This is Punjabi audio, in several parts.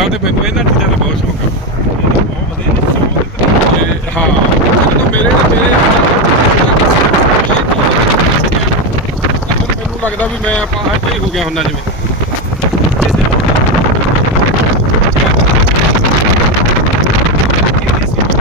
ਉਦਾਂ ਤੇ ਮੈਨੂੰ ਇਹਨਾਂ ਚੀਜ਼ਾਂ ਦਾ ਬਹੁਤ ਸ਼ੌਕ ਆ। ਬਹੁਤ ਵਧੀਆ ਜੀ ਸੌ ਤੇ ਹਾਂ ਜਦੋਂ ਮੇਰੇ ਮੇਰੇ ਮੈਨੂੰ ਲੱਗਦਾ ਵੀ ਮੈਂ ਆਪਾਂ ਅੱਜ ਹੀ ਹੋ ਗਿਆ ਹੁੰਦਾ ਜਿਵੇਂ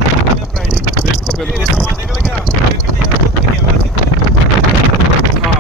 ਬਿਲਕੁਲ ਬਿਲਕੁਲ ਸਮਾਂ ਨਿਕਲ ਗਿਆ ਫਿਰ ਕਿਤੇ ਯਾਰ ਉੱਥੇ ਗਿਆ ਵਾ ਸੀ ਹਾਂ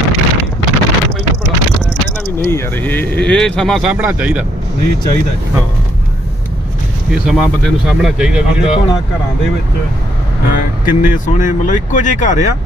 ਮੈਨੂੰ ਬੜਾ ਮੈਂ ਕਹਿੰਦਾ ਵੀ ਨਹੀਂ ਯਾਰ ਇਹ ਇਹ ਸਮਾਂ ਸਾਂਭਣਾ ਚਾਹੀਦਾ। ਨਹੀਂ ਚਾਹੀਦਾ ਜੀ। ਹਾਂ। ਇਹ ਸਮਾਂ ਬੰਦੇ ਨੂੰ ਸਾਂਭਣਾ ਚਾਹੀਦਾ ਆ ਵੀ ਦੇਖੋ ਨਾ ਘਰਾਂ ਦੇ ਵਿੱਚ। ਅਹ, ਕਿੰਨੇ ਸੋਹਣੇ ਮਤਲਬ ਇੱਕੋ ਜਿਹੇ ਘਰ ਆ।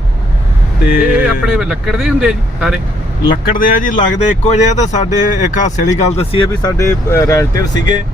ਤੇ ਇਹ ਆਪਣੇ ਲੱਕੜ ਦੇ ਹੀ ਹੁੰਦੇ ਜੀ ਸਾਰੇ। ਲੱਕੜ ਦੇ ਆ ਜੀ ਲੱਗਦੇ ਇੱਕੋ ਜਿਹੇ ਆ ਤੇ ਸਾਡੇ ਇੱਕ ਹਾਸੇ ਵਾਲੀ ਗੱਲ ਦੱਸੀ ਹੈ ਵੀ ਸਾਡੇ ਰਿਲੇਟਿਵ ਸੀਗੇ।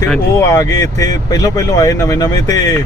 ਤੇ ਹਾਂਜੀ। ਉਹ ਆ ਗਏ ਇੱਥੇ ਪਹਿਲੋਂ ਪਹਿਲੋਂ ਆਏ ਨਵੇਂ ਨਵੇਂ ਤੇ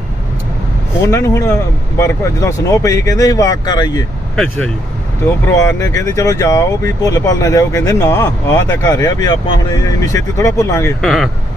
ਉਹਨਾਂ ਨੂੰ ਹੁਣ ਬਰਫ ਜਦੋਂ ਸਨੋ ਪਈ ਕਹਿੰਦੇ ਸੀ ਵਾਕ ਕਰ ਆਈਏ। ਅੱਛਾ ਜੀ। ਤੇ ਉਹ ਪਰਿਵਾਰ ਨੇ ਕਹਿੰਦੇ ਚਲੋ ਜਾਓ ਵੀ ਭੁੱਲ ਭੱਲ ਨਾ ਜਾਓ। ਕਹਿੰਦੇ ਨਾ ਆਹ ਤਾਂ ਘਰ ਆ ਵੀ ਆਪਾਂ ਹੁਣ ਇਹ ਇੰਨੀ ਛੇਤੀ ਥੋੜਾ ਭੁੱਲਾਂਗੇ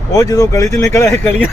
ਉਹ ਜਦੋਂ ਗਲੀ 'ਚ ਨਿਕਲਿਆ ਇਹ ਗਲੀਆਂ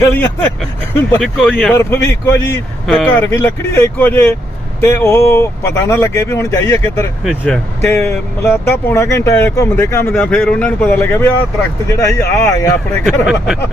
ਗਲੀਆਂ ਤੇ ਇੱਕੋ ਜਿਹੀਆਂ। ਬਰਫ਼ ਵੀ ਇੱਕੋ ਜੀ ਤੇ। ਘਰ ਵੀ ਲੱਕੜੀ ਦੇ ਇੱਕੋ ਜੇ ਤੇ ਉਹ ਪਤਾ ਨਾ ਲੱਗੇ ਵੀ ਹੁਣ ਜਾਈਏ ਕਿੱਧਰ। ਅੱਛਾ। ਤੇ ਮਤਲਬ ਅੱਧਾ ਪੌਣਾ ਘੰਟਾ ਘੁੰਮਦੇ ਘੁੰਮਦਿਆਂ ਫਿਰ ਉਹਨਾਂ ਨੂੰ ਪਤਾ ਲੱਗਿਆ ਵੀ ਆਹ ਦਰਖਤ ਜਿਹੜਾ ਸੀ ਆਹ ਆ ਗਿਆ ਆਪਣੇ ਘਰ ਵਾਲਾ।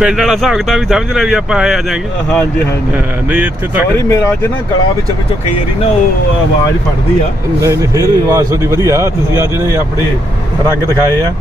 ਪਿੰਡ ਵਾਲਾ ਹਿਸਾਬ ਕਿਤਾਬ ਵੀ ਸਮਝ ਲਿਆ ਵੀ ਆਪਾਂ ਆਏ ਆ ਜਾਾਂਗੇ। ਹਾਂਜੀ ਹਾਂਜੀ। ਨਹੀਂ ਇੱਥੇ ਤੱਕ ਸੌਰੀ ਮੇਰਾ ਅੱਜ ਨਾ ਗਲਾ ਵਿੱਚ ਵਿੱਚੋਂ ਕਈ ਵਾਰੀ ਨਾ ਉਹ ਆਵਾਜ਼ ਫੜਦੀ ਆ। ਨਹੀਂ ਨਹੀਂ ਫੇਰ ਵੀ ਆਵਾਜ਼ ਤੁਹਾਡੀ ਵਧੀਆ। ਤੁਸੀਂ ਆ ਜਿਹੜੇ ਆਪਣੇ ਰੰਗ ਦਿਖਾਏ ਆ।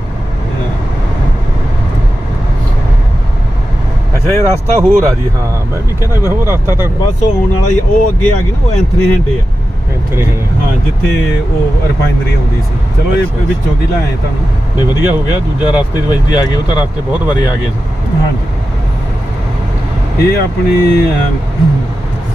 ਅੱਛਾ ਇਹ ਰਸਤਾ ਹੋਰ ਆ ਜੀ। ਹਾਂ ਮੈਂ ਵੀ ਕਹਿੰਦਾ ਹੋਰ ਰਸਤਾ ਤਾਂ ਬਸ ਉਹ ਆਉਣ ਵਾਲਾ ਹੀ। ਉਹ ਅੱਗੇ ਆ ਗਈ ਨਾ ਉਹ ਐਂਥਨੀ ਹੈਂਡੇ ਆ। ਇੱਥੇ ਹੈ ਹਾਂ ਜਿੱਥੇ ਉਹ ਰਿਫਾਈਨਰੀ ਆਉਂਦੀ ਸੀ। ਚਲੋ ਅੱਛਾ, ਇਹ ਅੱਛਾ। ਵਿੱਚੋਂ ਦੀ ਲਾਏ ਤੁਹਾਨੂੰ। ਨਹੀਂ ਵਧੀਆ ਹੋ ਗਿਆ। ਦੂਜਾ ਰਸਤੇ ਦੇ ਵਿੱਚ ਦੀ ਆ ਗਏ ਉਹ ਤਾਂ ਰਸਤੇ ਬਹੁਤ ਵਾਰੀ ਆ ਗਏ ਸੀ। ਹਾਂਜੀ। ਇਹ ਆਪਣੀ ਅਮ,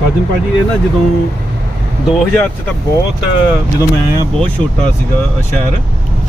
ਸਾਜਨ ਭਾਜੀ ਇਹ ਨਾ ਜਦੋਂ 2000 ਚ ਤਾਂ ਬਹੁਤ ਜਦੋਂ ਮੈਂ ਆਇਆ ਬਹੁਤ ਛੋਟਾ ਸੀਗਾ ਸ਼ਹਿਰ।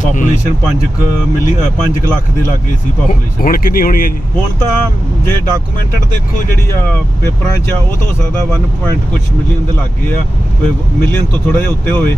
ਪਾਪੂਲੇਸ਼ਨ 5 ਮਿਲੀ 5 ਲੱਖ ਦੇ ਲਾਗੇ ਸੀ ਪਾਪੂਲੇਸ਼ਨ ਹੁਣ ਕਿੰਨੀ ਹੋਣੀ ਹੈ ਜੀ ਹੁਣ ਤਾਂ ਜੇ ਡਾਕੂਮੈਂਟਡ ਦੇਖੋ ਜਿਹੜੀ ਆ ਪੇਪਰਾਂ 'ਚ ਆ ਉਹ ਤਾਂ ਹੋ ਸਕਦਾ 1. point ਕੁਝ ਮਿਲੀਅਨ ਦੇ ਲਾਗੇ ਆ ਮਿਲੀਅਨ ਤੋਂ ਥੋੜਾ ਜਿਹਾ ਉੱਤੇ ਹੋਵੇ।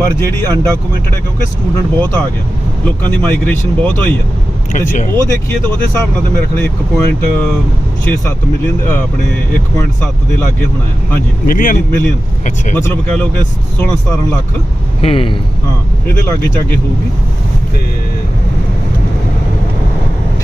ਪਰ ਜਿਹੜੀ ਅਨਡਾਕੂਮੈਂਟਡ ਹੈ ਕਿਉਂਕਿ ਸਟੂਡੈਂਟ ਬਹੁਤ ਆ ਗਿਆ ਲੋਕਾਂ ਦੀ ਮਾਈਗ੍ਰੇਸ਼ਨ ਬਹੁਤ ਹੋਈ ਆ ਤੇ ਜੇ। ਉਹ ਦੇਖੀਏ ਤਾਂ ਉਹਦੇ ਹਿਸਾਬ ਨਾਲ ਤਾਂ ਮੇਰੇ ਖਿਆਲ 1.67 ਮਿਲੀਅਨ ਆਪਣੇ 1.7 ਦੇ ਲਾਗੇ ਹੋਣਾ ਹੈ ਹਾਂਜੀ? ਮਿਲੀਅਨ ਅੱਛਾ ਮਤਲਬ ਕਹ ਲਓ ਕਿ 16 17 ਲੱਖ ਹੂੰ। ਹਾਂ ਇਹਦੇ ਲਾਗੇ ਚਾਗੇ ਹੋਊਗੀ। ਤੇ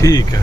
ਠੀਕ ਹੈ।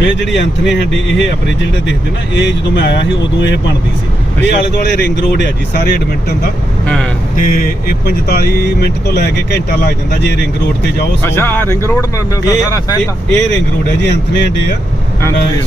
ਇਹ ਜਿਹੜੀ ਐਂਥਨੀ ਹੈਂਡੀ ਇਹ ਬ੍ਰਿਜ ਜਿਹੜੇ ਦੇਖਦੇ ਨਾ ਇਹ ਜਦੋਂ ਮੈਂ ਆਇਆ ਸੀ ਉਦੋਂ ਇਹ ਬਣਦੀ ਸੀ। ਇਹ। ਆਲੇ ਦੁਆਲੇ ਰਿੰਗ ਰੋਡ ਹੈ ਜੀ ਸਾਰੇ ਐਡਮਿੰਟਨ ਦਾ। ਹਾਂ। ਤੇ ਇਹ 45 ਮਿੰਟ ਤੋਂ ਲੈ ਕੇ ਘੰਟਾ ਲੱਗ ਜਾਂਦਾ ਜੇ ਰਿੰਗ ਰੋਡ ਤੇ ਜਾਓ ਅੱਛਾ ਰਿੰਗ ਰੋਡ ਮਿਲਦਾ ਸਾਰਾ ਇਹ- ਇਹ ਰਿੰਗ ਰੋਡ ਹੈ ਜੀ ਐਂਥਨੀ ਹੈਂਡੀ ਆ।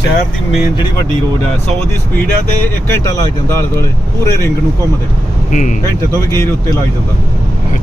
ਸ਼ਹਿਰ ਦੀ ਮੇਨ ਜਿਹੜੀ ਵੱਡੀ ਰੋਡ ਹੈ 100 ਦੀ ਸਪੀਡ ਹੈ ਤੇ 1 ਘੰਟਾ ਲੱਗ ਜਾਂਦਾ ਆਲੇ ਦੁਆਲੇ ਪੂਰੇ ਰਿੰਗ ਨੂੰ ਘੁੰਮਦੇ। ਹੂੰ। ਘੰਟੇ ਤੋਂ ਵੀ ਗੇਰ ਉੱਤੇ ਲੱਗ ਜਾਂਦਾ।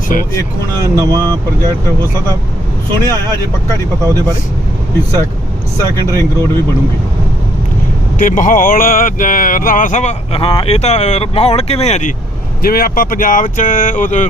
ਸੋ ਅੱਛਾ। ਇੱਕ ਹੁਣ ਨਵਾਂ ਪ੍ਰੋਜੈਕਟ ਹੋ ਸਕਦਾ ਸੁਣਿਆ ਆ ਅਜੇ ਪੱਕਾ ਨਹੀਂ ਪਤਾ ਉਹਦੇ ਬਾਰੇ ਵੀ ਸੈਕੰਡ ਰਿੰਗ ਰੋਡ ਵੀ ਬਣੂਗੀ। ਤੇ ਮਾਹੌਲ ਅਹ, ਰੰਧਾਵਾ ਸਾਹਿਬ ਹਾਂ ਇਹ ਤਾਂ ਅਹ, ਮਾਹੌਲ ਕਿਵੇਂ ਆ ਜੀ? ਜਿਵੇਂ ਆਪਾਂ ਪੰਜਾਬ 'ਚ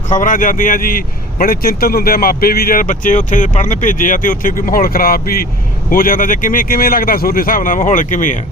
ਖਬਰਾਂ ਜਾਂਦੀਆਂ ਜੀ ਬੜੇ ਚਿੰਤਨ ਹੁੰਦੇ ਆ ਮਾਪੇ ਵੀ ਜਿਹੜੇ ਬੱਚੇ ਉੱਥੇ ਪੜਨ ਭੇਜੇ ਆ ਤੇ ਉੱਥੇ ਕੋਈ ਮਾਹੌਲ ਖਰਾਬ ਵੀ ਹੋ ਜਾਂਦਾ ਜੇ ਕਿਵੇਂ ਕਿਵੇਂ ਲੱਗਦਾ ਤੁਹਾਡੇ ਹਿਸਾਬ ਨਾਲ ਮਾਹੌਲ ਕਿਵੇਂ ਆ?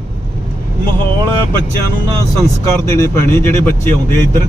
ਮਾਹੌਲ ਬੱਚਿਆਂ ਨੂੰ ਨਾ ਸੰਸਕਾਰ ਦੇਣੇ ਪੈਣੇ ਜਿਹੜੇ ਬੱਚੇ ਆਉਂਦੇ ਆ ਇੱਧਰ।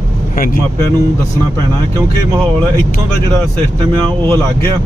ਮਾਪਿਆਂ ਨੂੰ ਦੱਸਣਾ ਪੈਣਾ ਕਿਉਂਕਿ ਮਾਹੌਲ ਇੱਥੋਂ ਦਾ ਜਿਹੜਾ ਸਿਸਟਮ ਆ ਉਹ ਅਲੱਗ ਆ।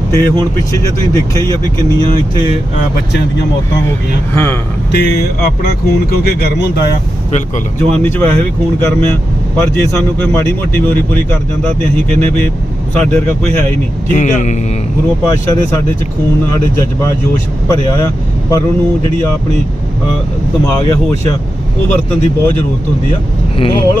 ਤੇ ਹੁਣ ਪਿੱਛੇ ਜੇ ਤੁਸੀਂ ਦੇਖਿਆ ਹੀ ਆ ਵੀ ਕਿੰਨੀਆਂ ਇੱਥੇ ਬੱਚਿਆਂ ਦੀਆਂ ਮੌਤਾਂ ਹੋ ਗਈਆਂ। ਹਾਂ। ਤੇ ਆਪਣਾ ਖੂਨ ਕਿਉਂਕਿ ਗਰਮ ਹੁੰਦਾ ਆ। ਬਿਲਕੁਲ। ਜਵਾਨੀ 'ਚ ਵੈਸੇ ਵੀ ਖੂਨ ਗਰਮ ਆ। ਪਰ ਜੇ ਸਾਨੂੰ ਕੋਈ ਮਾੜੀ ਮੋਟੀ ਬੋਰੀ ਪੂਰੀ ਕਰ ਜਾਂਦਾ ਤੇ ਅਸੀਂ ਕਹਿੰਨੇ ਵੀ ਸਾਡੇ ਵਰਗਾ ਕੋਈ ਹੈ ਹੀ ਨਹੀਂ। ਠੀਕ ਆ? ਹੂੰ। ਗੁਰੂ ਪਾਤਸ਼ਾਹ ਨੇ ਸਾਡੇ 'ਚ ਖੂਨ ਸਾਡੇ ਜਜ਼ਬਾ ਜੋਸ਼ ਭਰਿਆ ਆ ਪਰ ਉਹਨੂੰ ਜਿਹੜੀ ਆ ਆਪਣੀ ਅਹ, ਦਿਮਾਗ ਆ ਹੋਸ਼ ਆ ਉਹ ਵਰਤਣ ਦੀ ਬਹੁਤ ਜ਼ਰੂਰਤ ਹੁੰਦੀ ਆ। ਮਾਹੌਲ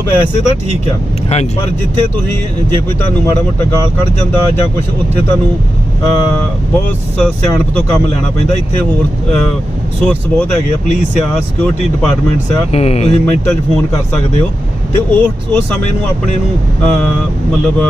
ਵੈਸੇ ਤਾਂ ਠੀਕ ਆ ਹਾਂਜੀ। ਪਰ ਜਿੱਥੇ ਤੁਸੀਂ ਜੇ ਕੋਈ ਤੁਹਾਨੂੰ ਮਾੜਾ ਮੋਟਾ ਗਾਲ ਕੱਢ ਜਾਂਦਾ ਜਾਂ ਕੁਝ ਉੱਥੇ ਤੁਹਾਨੂੰ ਅਹ, ਬਹੁਤ ਸ- ਸਿਆਣਪ ਤੋਂ ਕੰਮ ਲੈਣਾ ਪੈਂਦਾ। ਇੱਥੇ ਹੋਰ ਸੋਰਸ ਬਹੁਤ ਹੈਗੇ ਆ ਪੁਲਿਸ ਆ ਸਿਕਿਉਰਿਟੀ ਡਿਪਾਰਟਮੈਂਟਸ ਆ ਹੂੰ। ਤੁਸੀਂ ਮਿੰਟਾਂ 'ਚ ਫੋਨ ਕਰ ਸਕਦੇ ਹੋ। ਤੇ ਉਹ ਉਹ ਸਮੇਂ ਨੂੰ ਆਪਣੇ ਨੂੰ ਮਤਲਬ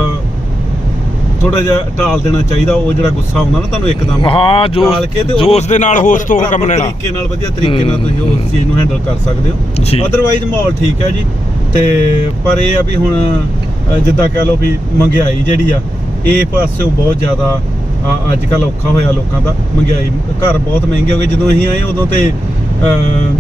ਥੋੜਾ ਜਿਹਾ ਟਾਲ ਦੇਣਾ ਚਾਹੀਦਾ ਉਹ ਜਿਹੜਾ ਗੁੱਸਾ ਆਉਂਦਾ ਨਾ ਤੁਹਾਨੂੰ ਇੱਕਦਮ ਹਾਂ ਜੋਸ਼ ਦੇ ਨਾਲ ਹੋਸ਼ ਤੋਂ ਕੰਮ ਲੈਣਾ। ਤਰੀਕੇ ਨਾਲ ਵਧੀਆ ਤਰੀਕੇ ਨਾਲ। ਤੁਸੀਂ ਉਸ ਚੀਜ਼ ਨੂੰ ਹੈਂਡਲ ਕਰ ਸਕਦੇ। ਹੋ। ਅਦਰਵਾਈਜ਼ ਮਾਹੌਲ ਠੀਕ ਹੈ ਜੀ। ਤੇ ਪਰ ਇਹ ਆ ਵੀ ਹੁਣ ਜਿੱਦਾਂ ਕਹਿ ਲਓ ਵੀ ਮਹਿੰਗਾਈ ਜਿਹੜੀ ਆ ਇਹ ਪਾਸਿਓਂ ਬਹੁਤ ਜ਼ਿਆਦਾ ਅੱਜ ਕੱਲ ਔਖਾ ਹੋਇਆ ਲੋਕਾਂ ਦਾ। ਮਹਿੰਗਾਈ ਘਰ ਬਹੁਤ ਮਹਿੰਗੇ ਹੋ ਗਏ। ਜਦੋਂ ਅਸੀਂ ਆਏ ਉਦੋਂ ਤੇ ਅ,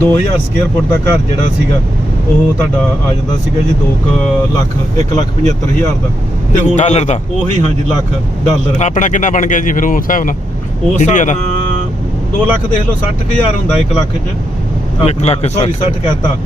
2000 ਸਕੁਅਰ ਫੁੱਟ ਦਾ ਘਰ ਜਿਹੜਾ ਸੀਗਾ ਉਹ ਤੁਹਾਡਾ ਆ ਜਾਂਦਾ ਸੀਗਾ ਜੀ 2 ਲੱਖ 1 ਲੱਖ 75 ਹਜ਼ਾਰ ਦਾ। ਤੇ ਹੁਣ ਡਾਲਰ ਦਾ? ਉਹੀ ਹਾਂਜੀ ਲੱਖ ਡਾਲਰ। ਆਪਣਾ ਕਿੰਨਾ ਬਣ ਗਿਆ ਜੀ ਫਿਰ ਉਸ ਹਿਸਾਬ ਨਾਲ? ਉਸ ਹਿਸਾਬ? ਨਾਲ 2 ਲੱਖ ਦੇਖ ਲਓ 60000 ਹੁੰਦਾ 1 ਲੱਖ ਚ। ਇੱਕ ਲੱਖ ਸੌਰੀ ਸੱਠ। 60 ਕਹਤਾ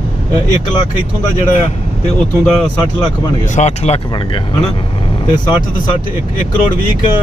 1 ਲੱਖ ਇੱਥੋਂ ਦਾ ਜਿਹੜਾ ਆ ਤੇ ਉੱਥੋਂ ਦਾ 60 ਲੱਖ ਬਣ ਗਿਆ। 60 ਲੱਖ ਬਣ ਗਿਆ। ਹਨਾ? ਤੇ 60 ਤੇ 60 1 ਕਰੋੜ 20 ਕ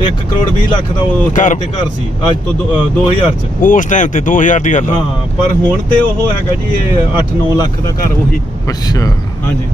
1 ਕਰੋੜ 20 ਲੱਖ ਦਾ ਉਹ ਘਰ- ਤੇ ਘਰ ਸੀ ਅੱਜ ਤੋਂ 2000 ਚ। ਉਸ ਟਾਈਮ ਤੇ 2000 ਦੀ ਗੱਲ ਆ। ਹਾਂ ਪਰ ਹੁਣ ਤੇ ਉਹ ਹੈਗਾ ਜੀ ਇਹ 8-9 ਲੱਖ ਦਾ ਘਰ ਉਹੀ। ਅੱਛਾ। ਹਾਂਜੀ।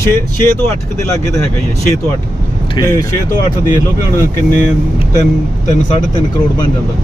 6 6 ਤੋਂ 8 ਦੇ ਲਾਗੇ ਤਾਂ ਹੈਗਾ ਹੀ ਹੈ 6 ਤੋਂ 8 ਠੀਕ ਤੇ ਹੈ। 6 ਤੋਂ 8 ਦੇਖ ਲਓ ਵੀ ਹੁਣ ਕਿੰਨੇ 3 3 3.5 ਕਰੋੜ ਬਣ ਜਾਂਦਾ।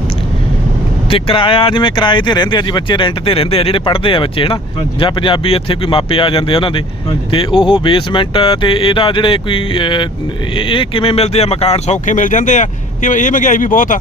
ਤੇ ਕਿਰਾਇਆ ਜਿਵੇਂ ਕਿਰਾਏ ਤੇ ਰਹਿੰਦੇ ਆ ਜੀ ਬੱਚੇ ਰੈਂਟ ਤੇ ਰਹਿੰਦੇ ਆ ਜਿਹੜੇ ਪੜ੍ਹਦੇ ਆ ਬੱਚੇ ਹਨਾ ਹਾਂਜੀ। ਜਾਂ ਪੰਜਾਬੀ ਇੱਥੇ ਕੋਈ ਮਾਪੇ ਆ ਜਾਂਦੇ ਆ ਉਹਨਾਂ ਦੇ ਹਾਂਜੀ। ਤੇ ਉਹ ਬੇਸਮੈਂਟ ਤੇ ਇਹਦਾ ਜਿਹੜੇ ਕੋਈ ਅਹ, ਇਹ ਇਹ ਕਿਵੇਂ ਮਿਲਦੇ ਆ ਮਕਾਨ ਸੌਖੇ ਮਿਲ ਜਾਂਦੇ ਆ ਕਿ ਇਹ ਮਹਿੰਗਾਈ ਵੀ ਬਹੁਤ ਆ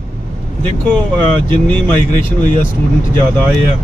ਦੇਖੋ ਅਹ, ਜਿੰਨੀ ਮਾਈਗ੍ਰੇਸ਼ਨ ਹੋਈ ਆ ਸਟੂਡੈਂਟ ਜ਼ਿਆਦਾ ਆਏ ਆ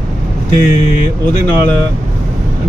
ਤੇ ਉਹਦੇ ਨਾਲ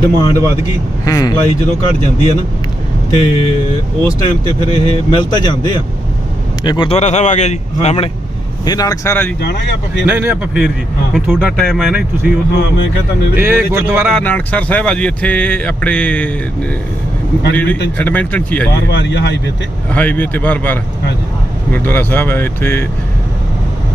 ਡਿਮਾਂਡ ਵੱਧ ਗਈ ਹੂੰ। ਸਪਲਾਈ ਜਦੋਂ ਘਟ ਜਾਂਦੀ ਹੈ ਨਾ ਤੇ ਉਸ ਟਾਈਮ ਤੇ ਫਿਰ ਇਹ ਮਿਲ ਤਾਂ ਜਾਂਦੇ ਆ ਇਹ ਗੁਰਦੁਆਰਾ ਸਾਹਿਬ ਆ ਗਿਆ ਜੀ। ਸਾਹਮਣੇ ਇਹ ਨਾਨਕ ਸਾਹਿਬ ਆ ਜੀ ਜਾਣਾਗੇ ਆਪਾਂ ਫਿਰ? ਨਹੀਂ ਨਹੀਂ ਆਪਾਂ ਫੇਰ ਜੀ। ਹਾਂ। ਹੁਣ ਤੁਹਾਡਾ ਟਾਈਮ ਹੈ ਨਾ ਜੀ, ਤੁਸੀਂ ਹਾਂ ਉਧਰੋਂ ਮੈਂ ਕਿਹਾ ਤੁਹਾਨੂੰ ਵੀ ਇਹ ਚਲੋ ਗੁਰਦੁਆਰਾ ਆਪਾਂ ਨਾਨਕਸਰ ਸਾਹਿਬ ਆ ਜੀ ਇੱਥੇ ਆਪਣੇ ਐਡਮਿੰਟਨ ਚ- ਐਡਮਿੰਟਨ ਚ ਹੀ ਆ ਬਾਰ ਜੀ ਬਾਰ ਹੀ ਹਾਈਵੇ ਤੇ? ਹਾਈਵੇ ਤੇ ਬਾਰ-ਬਾਰ ਹਾਂਜੀ। ਗੁਰਦੁਆਰਾ ਸਾਹਿਬ ਹੈ ਇੱਥੇ।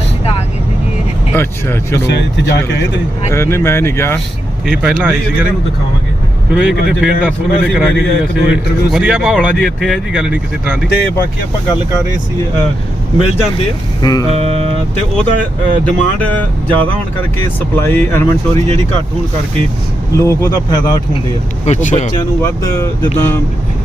ਅਸੀਂ ਤਾਂ ਆ ਗਏ ਸੀ ਜੀ। ਅੱਛਾ ਚਲੋ। ਅੱਛਾ, ਇੱਥੇ ਜਾ ਕੇ ਆਏ ਤੁਸੀਂ? ਨਹੀਂ ਮੈਂ ਨਹੀਂ ਗਿਆ। ਇਹ ਪਹਿਲਾਂ ਆਈ ਸੀ ਤੁਹਾਨੂੰ ਦਿਖਾਵਾਂਗੇ। ਚਲੋ ਇਹ ਕਿਤੇ ਫੇਰ ਦਰਸ਼ਨ ਸੀ ਕਰਾਂਗੇ ਜੀ ਅਸੀਂ। ਵਧੀਆ ਤੇ- ਮਾਹੌਲ ਆ ਜੀ ਇੱਥੇ ਹੈ ਜੀ ਗੱਲ ਨਹੀਂ ਕਿਸੇ ਤਰ੍ਹਾਂ ਦੀ। ਤੇ ਬਾਕੀ ਆਪਾਂ ਗੱਲ ਕਰ ਰਹੇ ਸੀ ਅਹ, ਮਿਲ ਜਾਂਦੇ ਆ। ਅਹ, ਤੇ ਉਹਦਾ ਡਿਮਾਂਡ ਜ਼ਿਆਦਾ ਹੋਣ ਕਰਕੇ ਸਪਲਾਈ ਇਨਵੈਂਟਰੀ ਜਿਹੜੀ ਘੱਟ ਹੋਣ ਕਰਕੇ ਲੋਕ ਉਹਦਾ ਫਾਇਦਾ ਉਠਾਉਂਦੇ ਆ ਉਹ ਅੱਛਾ। ਬੱਚਿਆਂ ਨੂੰ ਵੱਧ ਜਿੱਦਾਂ ਇਹ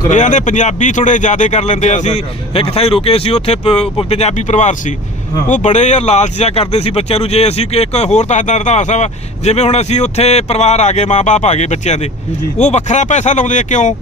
ਕਿਰਾਇਆ- ਆਂਦੇ ਪੰਜਾਬੀ ਥੋੜੇ ਜ਼ਿਆਦੇ ਕਰ ਲੈਂਦੇ ਆ ਅਸੀਂ ਜ਼ਿਆਦਾ ਇੱਕ ਹਾਂ। ਥਾਈ ਰੁਕੇ ਸੀ ਉੱਥੇ ਪ- ਪ- ਪੰਜਾਬੀ ਪਰਿਵਾਰ ਸੀ ਹਾਂ। ਉਹ ਬੜੇ ਯਾਰ ਲਾਲਚ ਜਾ ਕਰਦੇ ਸੀ ਬੱਚਿਆਂ ਨੂੰ ਜੇ ਅਸੀਂ ਕਿ ਇੱਕ ਹੋਰ ਦੱਸਦਾ ਰਧਾਵਾ ਸਾਹਿਬ ਜਿਵੇਂ ਹੁਣ ਅਸੀਂ ਉੱਥੇ ਪਰਿਵਾਰ ਆ ਗਏ ਮਾਪੇ ਆ ਗਏ ਬੱਚਿਆਂ ਦੇ ਜੀ। ਉਹ ਵੱਖਰਾ ਪੈਸਾ ਲਾਉਂਦੇ ਆ ਕਿਉਂ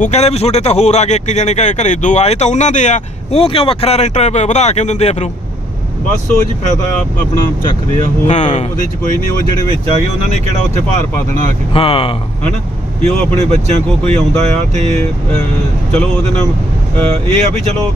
ਉਹ ਕਹਿੰਦੇ ਵੀ ਛੋਟੇ ਤਾਂ ਹੋਰ ਆ ਗਏ ਇੱਕ ਜਣੇ ਘਰੇ ਦੋ ਆਏ ਤਾਂ ਉਹਨਾਂ ਦੇ ਆ। ਉਹ ਕਿਉਂ ਵੱਖਰਾ ਰੈਂਟ ਵਧਾ ਕੇ ਦਿੰਦੇ ਆ ਫਿਰ ਉਹ? ਬਸ ਉਹ ਜੀ ਫਾਇਦਾ ਆਪਣਾ ਚੱਕਦੇ ਆ ਹੋਰ ਉਹਦੇ ਚ ਕੋਈ ਨਹੀਂ ਉਹ ਜਿਹੜੇ ਵਿੱਚ ਆ ਗਏ ਉਹਨਾਂ ਨੇ ਕਿਹੜਾ ਉੱਥੇ ਭਾਰ ਪਾ ਦੇਣਾ ਆ ਕੇ। ਹਾਂ। ਹਨਾ? ਵੀ ਉਹ ਆਪਣੇ ਬੱਚਿਆਂ ਕੋ ਕੋਈ ਆਉਂਦਾ ਆ ਤੇ ਚਲੋ ਉਹਦੇ ਨਾਲ ਇਹ ਆ ਵੀ ਚਲੋ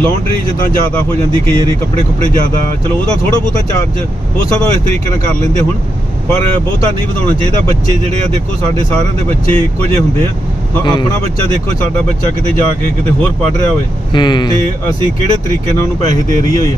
ਲਾਉਂਡਰੀ ਜਿੱਦਾਂ ਜ਼ਿਆਦਾ ਹੋ ਜਾਂਦੀ ਕਈ ਵਾਰੀ ਕੱਪੜੇ ਕੁਪੜੇ ਜ਼ਿਆਦਾ ਚਲੋ ਉਹਦਾ ਥੋੜਾ ਬਹੁਤਾ ਚਾਰਜ ਹੋ ਸਕਦਾ ਇਸ ਤਰੀਕੇ ਨਾਲ ਕਰ ਲੈਂਦੇ ਹੁਣ ਪਰ ਬਹੁਤਾ ਨਹੀਂ ਵਧਾਉਣਾ ਚਾਹੀਦਾ। ਬੱਚੇ ਜਿਹੜੇ ਆ ਦੇਖੋ ਸਾਡੇ ਸਾਰਿਆਂ ਦੇ ਬੱਚੇ ਇੱਕੋ ਜਿਹੇ ਹੁੰਦੇ ਆ। ਆਪਣਾ ਬੱਚਾ ਦੇਖੋ ਸਾਡਾ ਬੱਚਾ ਕਿਤੇ ਜਾ ਕੇ ਕਿਤੇ ਹੋਰ ਪੜ ਰਿਹਾ ਹੋਵੇ ਤੇ ਅਸੀਂ ਕਿਹੜੇ ਤਰੀਕੇ ਨਾਲ ਉਹਨੂੰ ਪੈਸੇ ਦੇ ਰਹੀ ਹੋਈਏ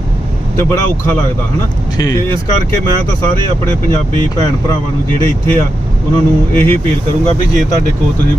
ਤੇ ਬੜਾ ਔਖਾ ਲੱਗਦਾ ਹਨਾ। ਤੇ ਇਸ ਕਰਕੇ ਮੈਂ ਤਾਂ ਸਾਰੇ ਆਪਣੇ ਪੰਜਾਬੀ ਭੈਣ ਭਰਾਵਾਂ ਨੂੰ ਜਿਹੜੇ ਇੱਥੇ ਆ ਉਹਨਾਂ ਨੂੰ ਇਹੀ ਅਪੀਲ ਕਰੂੰਗਾ ਵੀ ਜੇ ਤੁਹਾਡੇ ਕੋਲ ਤੁਸੀਂ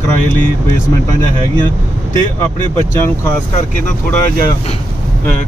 ਕਿਰਾਏ ਲਈ ਬੇਸਮੈਂਟਾਂ ਜਾਂ ਹੈਗੀਆਂ ਤੇ ਆਪਣੇ ਬੱਚਿਆਂ ਨੂੰ ਖਾਸ ਕਰਕੇ ਨਾ ਥੋੜਾ ਜਿਹਾ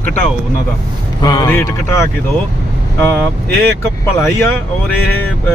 ਘਟਾਓ ਉਹਨਾਂ ਦਾ। ਰੇਟ ਘਟਾ ਕੇ ਦਿਓ। ਅਹ, ਇਹ ਇੱਕ ਭਲਾਈ ਆ ਔਰ ਇਹ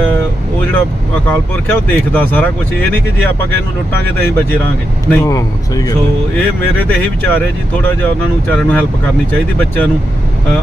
ਉਹ ਜਿਹੜਾ ਅਕਾਲ ਪੁਰਖ ਹੈ ਉਹ ਦੇਖਦਾ ਸਾਰਾ ਕੁਝ ਇਹ ਨਹੀਂ ਕਿ ਜੇ ਆਪਾਂ ਕਿਸੇ ਨੂੰ ਲੁੱਟਾਂਗੇ ਤਾਂ ਅਸੀਂ ਬਚੇ ਰਾਂਗੇ ਨਹੀਂ। ਹਾਂ, ਸਹੀ ਗੱਲ ਸੋ। ਇਹ ਮੇਰੇ ਤੇ ਇਹੀ ਵਿਚਾਰ ਹੈ ਜੀ ਥੋੜਾ ਜਿਹਾ ਉਹਨਾਂ ਨੂੰ ਵਿਚਾਰਿਆਂ ਨੂੰ ਹੈਲਪ ਕਰਨੀ ਚਾਹੀਦੀ ਬੱਚਿਆਂ ਨੂੰ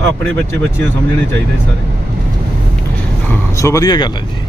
ਆਪਣੇ ਬੱਚੇ ਬੱਚੀਆਂ ਸਮਝਣੇ ਚਾਹੀਦੇ ਸਾਰੇ। ਹਾਂ ਸੋ ਵਧੀਆ ਗੱਲ ਹੈ ਜੀ।